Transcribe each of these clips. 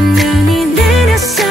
눈이 내렸어?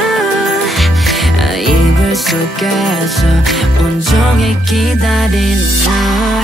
아, 이불 속에서 온종일 기다린 나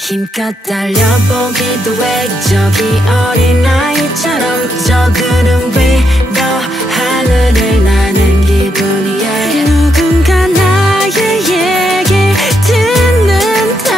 힘껏 달려보기도 해. 저기 어린아이처럼 저 구름 위로 하늘을 나는 기분이야. 누군가 나의 얘기 듣는다면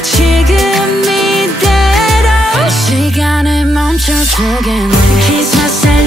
지금 이대로. 시간을 멈춰주겠네. I love